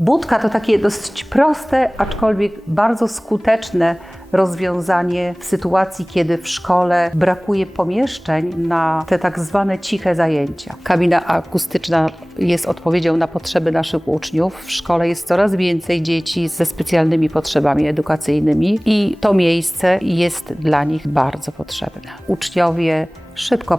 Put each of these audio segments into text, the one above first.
Budka to takie dosyć proste, aczkolwiek bardzo skuteczne rozwiązanie w sytuacji, kiedy w szkole brakuje pomieszczeń na te tak zwane ciche zajęcia. Kabina akustyczna jest odpowiedzią na potrzeby naszych uczniów. W szkole jest coraz więcej dzieci ze specjalnymi potrzebami edukacyjnymi i to miejsce jest dla nich bardzo potrzebne. Uczniowie szybko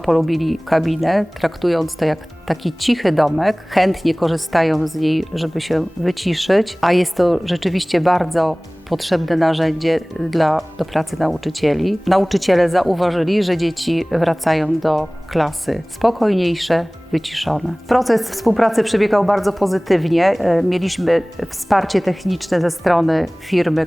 polubili kabinę, traktując to jak taki cichy domek, chętnie korzystają z niej, żeby się wyciszyć, a jest to rzeczywiście bardzo potrzebne narzędzie dla, do pracy nauczycieli. Nauczyciele zauważyli, że dzieci wracają do klasy spokojniejsze, wyciszone. Proces współpracy przebiegał bardzo pozytywnie. E, Mieliśmy wsparcie techniczne ze strony firmy,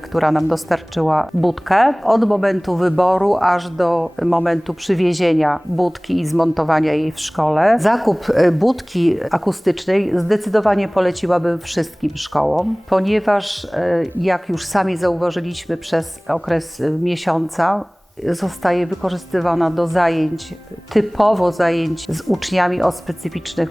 która nam dostarczyła budkę. Od momentu wyboru aż do momentu przywiezienia budki i zmontowania jej w szkole. Zakup e, budki akustycznej zdecydowanie poleciłabym wszystkim szkołom, ponieważ e, jak już sami zauważyliśmy przez okres miesiąca, zostaje wykorzystywana do zajęć, typowo zajęć z uczniami o specyficznych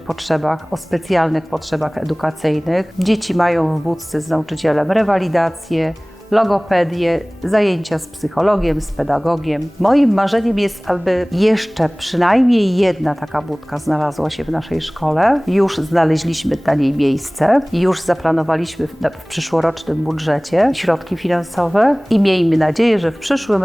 potrzebach, o specjalnych potrzebach edukacyjnych. Dzieci mają w budce z nauczycielem rewalidację, logopedię, zajęcia z psychologiem, z pedagogiem. Moim marzeniem jest, aby jeszcze przynajmniej jedna taka budka znalazła się w naszej szkole. Już znaleźliśmy dla niej miejsce, już zaplanowaliśmy w, w przyszłorocznym budżecie środki finansowe i miejmy nadzieję, że w przyszłym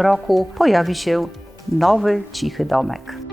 roku pojawi się nowy, cichy domek.